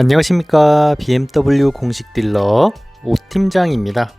안녕하십니까. BMW 공식 딜러 오팀장입니다.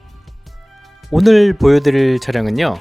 오늘 보여드릴 차량은요.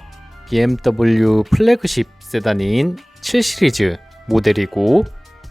BMW 플래그십 세단인 7 시리즈 모델이고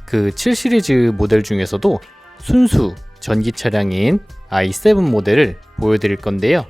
그 7 시리즈 모델 중에서도 순수 전기 차량인 i7 모델을 보여드릴 건데요.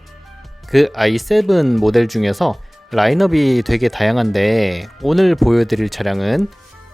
그 i7 모델 중에서 라인업이 되게 다양한데 오늘 보여드릴 차량은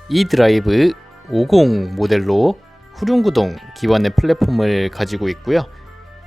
e드라이브 50 모델로 후륜구동 기반의 플랫폼을 가지고 있고요.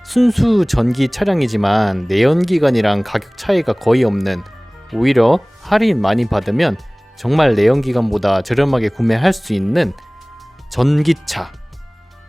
순수 전기 차량이지만 내연기관이랑 가격 차이가 거의 없는 오히려 할인 많이 받으면 정말 내연기관보다 저렴하게 구매할 수 있는 전기차.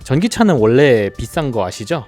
전기차는 원래 비싼 거 아시죠?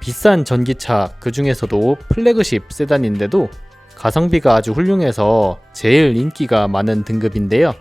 비싼 전기차 그 중에서도 플래그십 세단인데도 가성비가 아주 훌륭해서 제일 인기가 많은 등급인데요.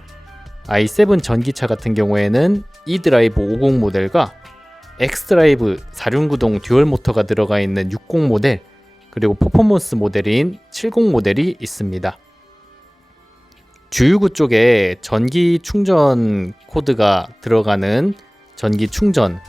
i7 전기차 같은 경우에는 e드라이브 50 모델과 x드라이브 4륜구동 듀얼 모터가 들어가 있는 60 모델 그리고 퍼포먼스 모델인 70 모델이 있습니다. 주유구 쪽에 전기 충전 코드가 들어가는 전기 충전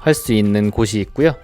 할 수 있는 곳이 있고요.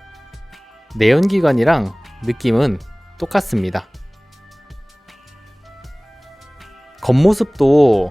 내연기관이랑 느낌은 똑같습니다. 겉모습도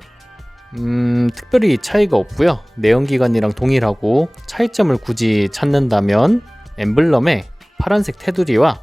음, 특별히 차이가 없고요. 내연기관이랑 동일하고 차이점을 굳이 찾는다면 엠블럼에 파란색 테두리와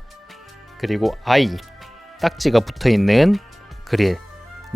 그리고 I 딱지가 붙어 있는 그릴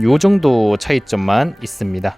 요 정도 차이점만 있습니다.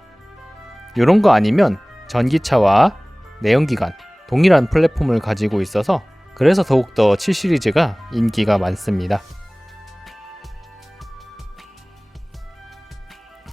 요런 거 아니면 전기차와 내연기관 동일한 플랫폼을 가지고 있어서 그래서 더욱더 7 시리즈가 인기가 많습니다.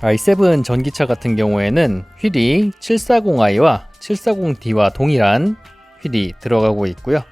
I7 전기차 같은 경우에는 휠이 740i와 740d와 동일한 휠이 들어가고 있고요.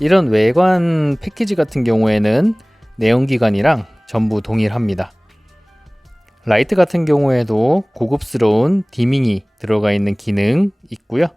이런 외관 패키지 같은 경우에는 내연기관이랑 전부 동일합니다. 라이트 같은 경우에도 고급스러운 디밍이 들어가 있는 기능 있고요.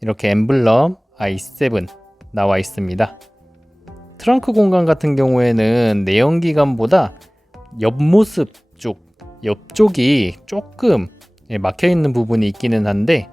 이렇게 엠블럼 i7 나와 있습니다. 트렁크 공간 같은 경우에는 내연기관보다 옆모습 쪽 옆쪽이 조금 예, 막혀 있는 부분이 있기는 한데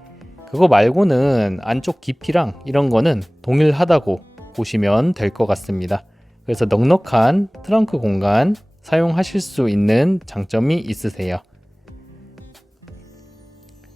그거 말고는 안쪽 깊이랑 이런 거는 동일하다고 보시면 될 것 같습니다. 그래서 넉넉한 트렁크 공간 사용하실 수 있는 장점이 있으세요.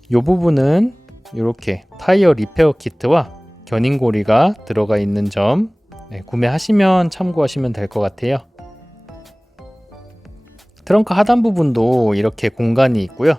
이 부분은 이렇게 타이어 리페어 키트와 견인고리가 들어가 있는 점 네, 구매하시면 참고하시면 될 것 같아요. 트렁크 하단 부분도 이렇게 공간이 있고요.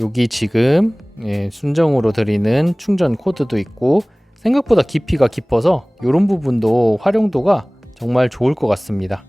여기 지금 예, 순정으로 드리는 충전 코드도 있고 생각보다 깊이가 깊어서 이런 부분도 활용도가 정말 좋을 것 같습니다.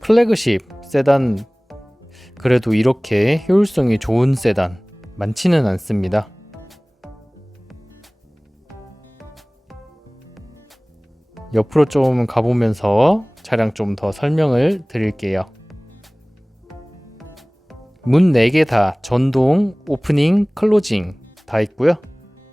플래그십 세단 그래도 이렇게 효율성이 좋은 세단 많지는 않습니다. 옆으로 좀 가보면서 차량 좀 더 설명을 드릴게요. 문 4개 다 전동, 오프닝, 클로징 다 있고요.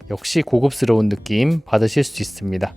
역시 고급스러운 느낌 받으실 수 있습니다.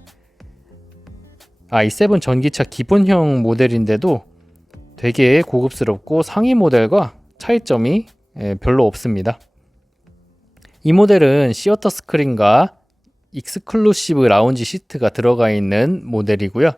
i7 전기차 기본형 모델인데도 되게 고급스럽고 상위 모델과 차이점이 예, 별로 없습니다. 이 모델은 시어터 스크린과 익스클루시브 라운지 시트가 들어가 있는 모델이고요.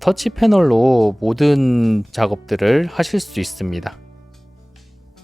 터치 패널로 모든 작업들을 하실 수 있습니다.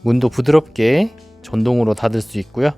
문도 부드럽게 전동으로 닫을 수 있고요.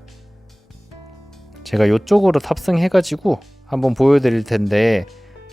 제가 이쪽으로 탑승해가지고 한번 보여드릴 텐데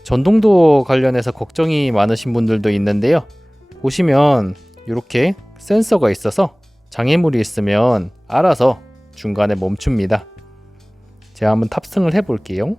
전동도 관련해서 걱정이 많으신 분들도 있는데요. 보시면 이렇게 센서가 있어서 장애물이 있으면 알아서 중간에 멈춥니다. 제가 한번 탑승을 해볼게요.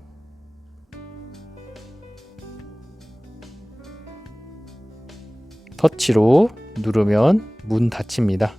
터치로 누르면 문 닫힙니다.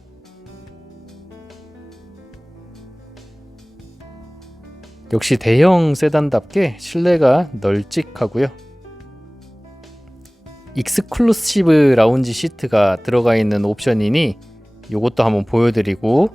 역시 대형 세단답게 실내가 널찍하고요. 익스클루시브 라운지 시트가 들어가 있는 옵션이니 이것도 한번 보여드리고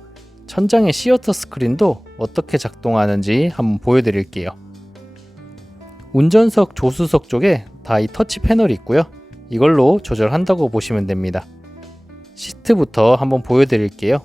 천장의 시어터 스크린도 어떻게 작동하는지 한번 보여드릴게요. 운전석 조수석 쪽에 다 이 터치 패널이 있고요. 이걸로 조절한다고 보시면 됩니다. 시트부터 한번 보여드릴게요.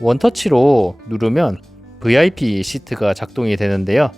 원터치로 누르면 VIP 시트가 작동이 되는데요.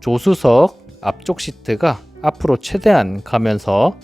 조수석 앞쪽 시트가 앞으로 최대한 가면서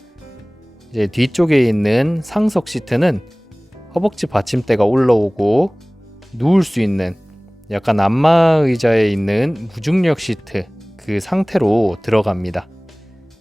이제 뒤쪽에 있는 상석 시트는 허벅지 받침대가 올라오고 누울 수 있는 약간 안마 의자에 있는 무중력 시트 그 상태로 들어갑니다.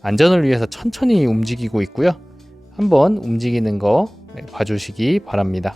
안전을 위해서 천천히 움직이고 있고요. 한번 움직이는 거 네, 봐주시기 바랍니다.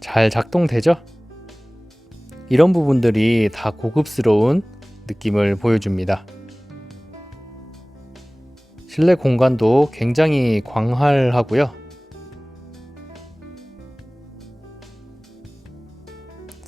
잘 작동되죠? 이런 부분들이 다 고급스러운 느낌을 보여줍니다. 실내 공간도 굉장히 광활하고요.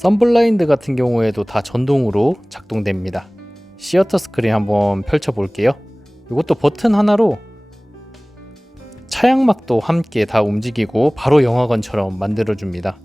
썬블라인드 같은 경우에도 다 전동으로 작동됩니다. 시어터 스크린 한번 펼쳐 볼게요. 이것도 버튼 하나로 차양막도 함께 다 움직이고 바로 영화관처럼 만들어 줍니다.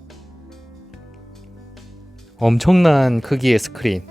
엄청난 크기의 스크린.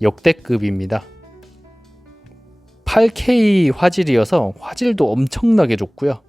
역대급입니다. 8K 화질이어서 화질도 엄청나게 좋고요.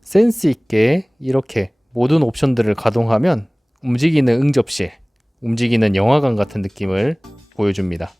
센스 있게 이렇게 모든 옵션들을 가동하면 움직이는 응접실, 움직이는 영화관 같은 느낌을 보여줍니다.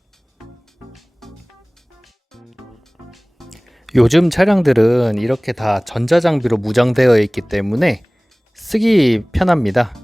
요즘 차량들은 이렇게 다 전자장비로 무장되어 있기 때문에 쓰기 편합니다.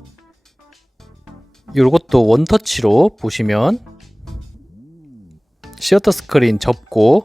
이것도 원터치로 보시면 시어터 스크린 접고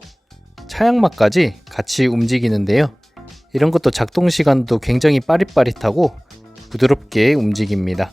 차양막까지 같이 움직이는데요. 이런 것도 작동 시간도 굉장히 빠릿빠릿하고 부드럽게 움직입니다.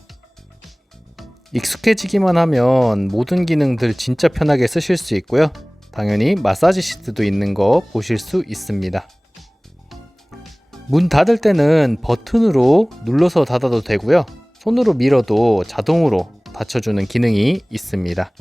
익숙해지기만 하면 모든 기능들 진짜 편하게 쓰실 수 있고요. 당연히 마사지 시트도 있는 거 보실 수 있습니다. 문 닫을 때는 버튼으로 눌러서 닫아도 되고요. 손으로 밀어도 자동으로 닫혀주는 기능이 있습니다.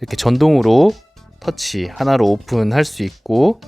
이렇게 전동으로 터치 하나로 오픈할 수 있고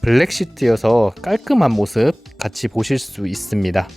블랙 시트여서 깔끔한 모습 같이 보실 수 있습니다.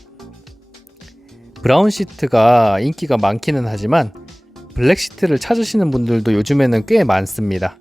브라운 시트가 인기가 많기는 하지만 블랙 시트를 찾으시는 분들도 요즘에는 꽤 많습니다.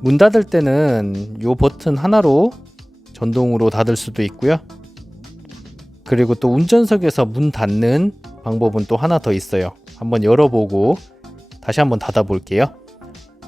문 닫을 때는 이 버튼 하나로 전동으로 닫을 수도 있고요. 그리고 또 운전석에서 문 닫는 방법은 또 하나 더 있어요. 한번 열어보고 다시 한번 닫아 볼게요.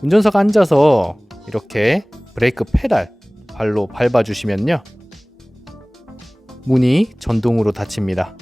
운전석 앉아서 이렇게 브레이크 페달 발로 밟아 주시면요. 문이 전동으로 닫힙니다.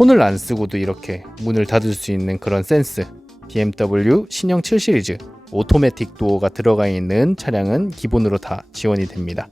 손을 안 쓰고도 이렇게 문을 닫을 수 있는 그런 센스. BMW 신형 7 시리즈 오토매틱 도어가 들어가 있는 차량은 기본으로 다 지원이 됩니다.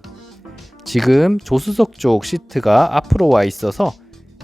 지금 조수석 쪽 시트가 앞으로 와 있어서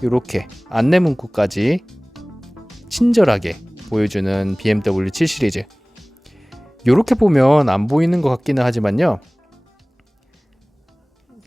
이렇게 안내 문구까지 친절하게 보여주는 BMW 7 시리즈. 이렇게 보면 안 보이는 것 같기는 하지만요.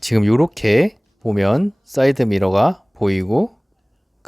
지금 이렇게 보면 사이드 미러가 보이고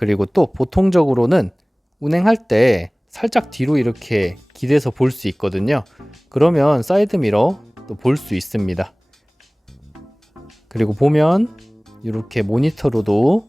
그리고 또 보통적으로는 운행할 때 살짝 뒤로 이렇게 기대서 볼 수 있거든요. 그러면 사이드 미러 또 볼 수 있습니다. 그리고 보면 이렇게 모니터로도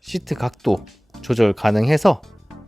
시트 각도 조절 가능해서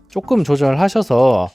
조금 조절하셔서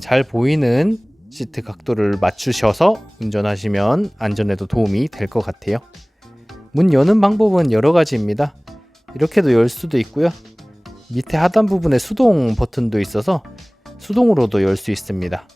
잘 보이는 시트 각도를 맞추셔서 운전하시면 안전에도 도움이 될 것 같아요. 문 여는 방법은 여러 가지입니다. 이렇게도 열 수도 있고요. 밑에 하단 부분에 수동 버튼도 있어서 수동으로도 열 수 있습니다.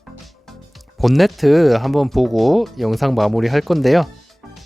본네트 한번 보고 영상 마무리 할 건데요.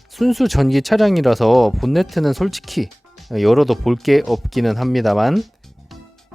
순수 전기 차량이라서 본네트는 솔직히 열어도 볼 게 없기는 합니다만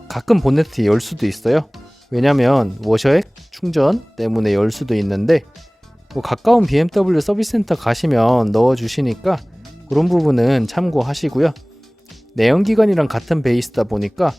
가끔 본네트 열 수도 있어요. 왜냐면 워셔액 충전 때문에 열 수도 있는데 뭐 가까운 BMW 서비스 센터 가시면 넣어 주시니까 그런 부분은 참고하시고요. 내연기관이랑 같은 베이스다 보니까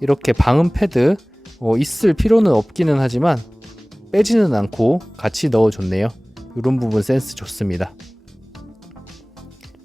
이렇게 방음 패드 어, 있을 필요는 없기는 하지만 빼지는 않고 같이 넣어줬네요. 이런 부분 센스 좋습니다.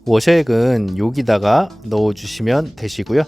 워셔액은 여기다가 넣어주시면 되시고요.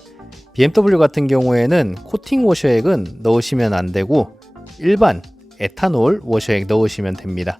BMW 같은 경우에는 코팅 워셔액은 넣으시면 안 되고 일반 에탄올 워셔액 넣으시면 됩니다.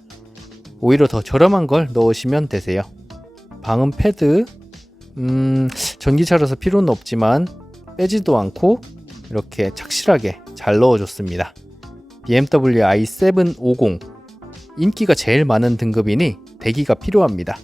오히려 더 저렴한 걸 넣으시면 되세요. 방음 패드 음, 전기차라서 필요는 없지만 빼지도 않고 이렇게 착실하게 잘 넣어줬습니다. BMW i750 인기가 제일 많은 등급이니 대기가 필요합니다.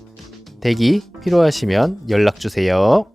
대기 필요하시면 연락 주세요.